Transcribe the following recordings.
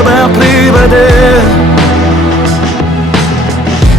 тебе приведе.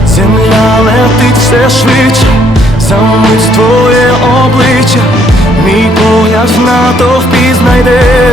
Земля летить все швидше, замить твоє обличчя, мій погляд на то знайде.